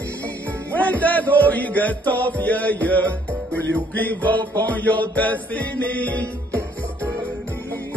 When the going get tough, yeah, yeah, will you give up on your destiny?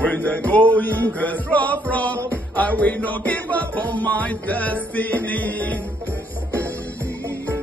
When the going gets rough, rough, I will not give up on my destiny.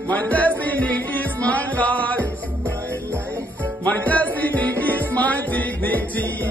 My destiny is my life. My destiny is my dignity.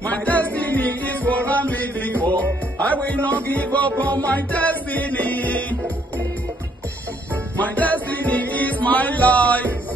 My destiny is what I'm living for. I will not give up on my destiny. My life.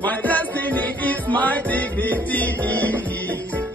My destiny is my dignity.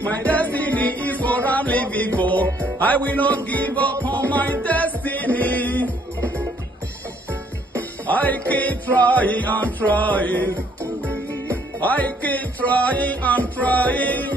My destiny is what I'm living for. I will not give up on my destiny. I keep trying and trying. I keep trying and trying.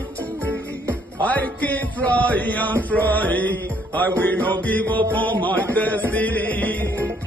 I keep trying and trying. I will not give up on my destiny.